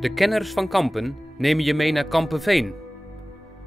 De kenners van Kampen nemen je mee naar Kampenveen.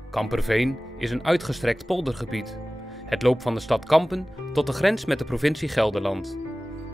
Kamperveen is een uitgestrekt poldergebied. Het loopt van de stad Kampen tot de grens met de provincie Gelderland.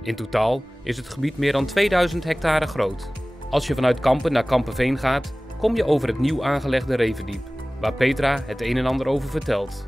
In totaal is het gebied meer dan 2000 hectare groot. Als je vanuit Kampen naar Kampenveen gaat, kom je over het nieuw aangelegde Revendiep, waar Petra het een en ander over vertelt.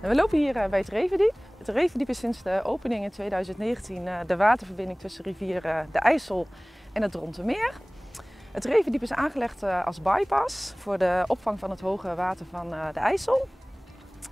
We lopen hier eh, bij het Revendiep. Het Revendiep is sinds de opening in 2019 eh, de waterverbinding tussen rivier eh, de IJssel en het Drontenmeer. Het Revendiep is aangelegd als bypass voor de opvang van het hoge water van de IJssel.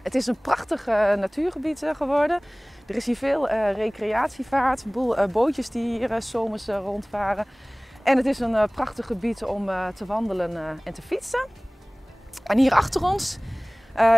Het is een prachtig natuurgebied geworden. Er is hier veel recreatievaart, een boel bootjes die hier zomers rondvaren. En het is een prachtig gebied om te wandelen en te fietsen. En hier achter ons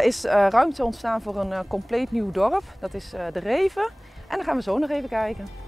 is ruimte ontstaan voor een compleet nieuw dorp. Dat is de Reven. En dan gaan we zo nog even kijken.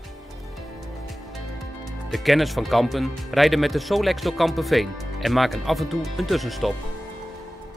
De kenners van Kampen rijden met de Solex door Kampenveen en maken af en toe een tussenstop.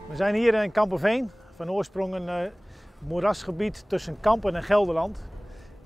We zijn hier in Kampenveen, van oorsprong een moerasgebied tussen Kampen en Gelderland.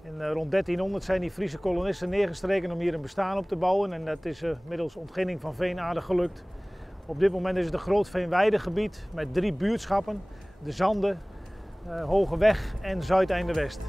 In, rond 1300 zijn die Friese kolonisten neergestreken om hier een bestaan op te bouwen en dat is middels ontginning van veen aardig gelukt. Op dit moment is het een groot veenweidegebied met drie buurtschappen. De Zanden, uh, Hoge Weg en Zuideinde West.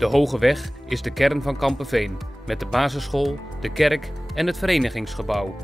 De Hoge Weg is de kern van Kampenveen, met de basisschool, de kerk en het verenigingsgebouw.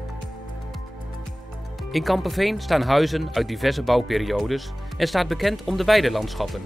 In Kampenveen staan huizen uit diverse bouwperiodes en staat bekend om de weidelandschappen.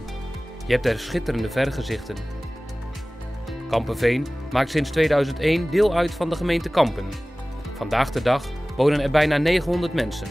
Je hebt er schitterende vergezichten. Kampenveen maakt sinds 2001 deel uit van de gemeente Kampen. Vandaag de dag wonen er bijna 900 mensen.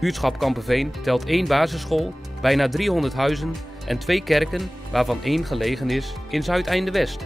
Buurtschap Kampenveen telt één basisschool, bijna 300 huizen en twee kerken, waarvan één gelegen is in Zuideinde-West.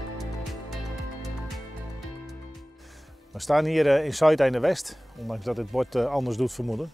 We staan hier eh, in Zuideinde-West, ondanks dat het bord eh, anders doet vermoeden.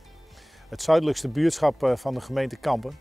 Het zuidelijkste buurtschap eh, van de gemeente Kampen.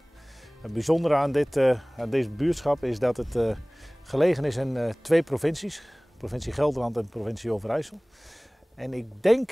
Het bijzondere aan, dit, aan deze buurtschap is dat het gelegen is in twee provincies. Provincie Gelderland en provincie Overijssel. En ik denk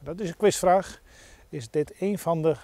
dat is een quizvraag. Is dit een van de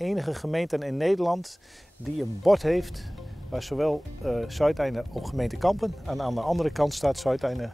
enige gemeenten in Nederland die een bord heeft waar zowel uh, Zuideinde op gemeente Kampen en aan de andere kant staat Zuideinde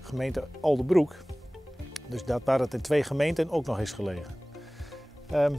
gemeente Alderbroek. Dus dat waar het in twee gemeenten ook nog is gelegen. Um,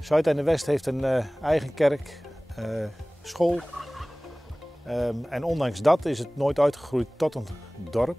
Zuideinde West heeft een uh, eigen kerk, uh, school. Um, en ondanks dat is het nooit uitgegroeid tot een dorp.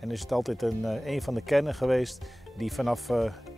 En is het altijd een, een van de kernen geweest die vanaf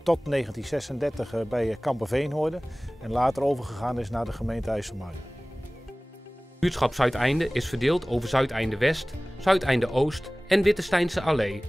tot 1936 eh, bij Kamperveen hoorde en later overgegaan is naar de gemeente IJsselmuiden. Buurtschap Zuideinde is verdeeld over Zuideinde West, Zuideinde Oost en Wittesteinse Allee.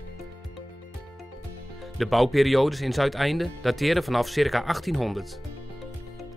De bouwperiodes in Zuideinde dateren vanaf circa 1800.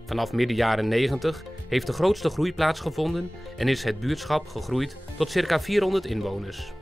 Vanaf midden jaren 90 heeft de grootste groei plaatsgevonden en is het buurtschap gegroeid tot circa 400 inwoners.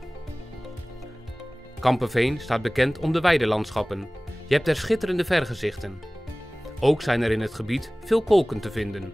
Kampenveen staat bekend om de weidelandschappen, je hebt er schitterende vergezichten. Ook zijn er in het gebied veel kolken te vinden.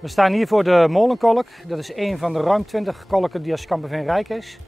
We staan hier voor de molenkolk. Dat is een van de ruim 20 kolken die als Kamperveen rijk is.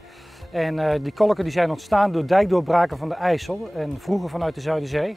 En uh, die kolken die zijn ontstaan door dijkdoorbraken van de IJssel en vroeger vanuit de Zuiderzee.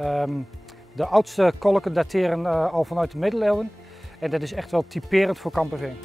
Um, de oudste kolken dateren uh, al vanuit de middeleeuwen en dat is echt wel typerend voor Kamperveen.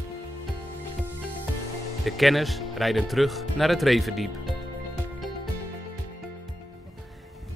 De kenners rijden terug naar het Revendiep.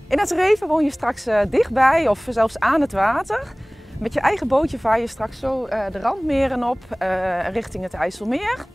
In het Reven woon je straks uh, dichtbij of zelfs aan het water. Met je eigen bootje vaar je straks zo uh, de randmeren op uh, richting het IJsselmeer.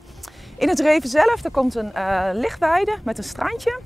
In het Reven zelf daar komt een lichtweide met een strandje.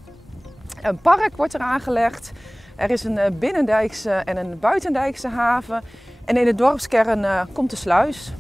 Een park wordt er aangelegd. Er is een binnendijkse en een buitendijkse haven. En in de dorpskern komt de sluis.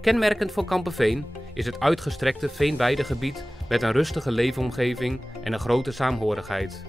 Kenmerkend voor Kampenveen is het uitgestrekte veenweidegebied met een rustige leefomgeving en een grote saamhorigheid.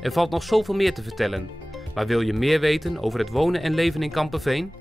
Er valt nog zoveel meer te vertellen, maar wil je meer weten over het wonen en leven in Kampenveen?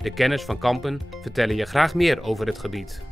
De kenners van Kampen vertellen je graag meer over het gebied.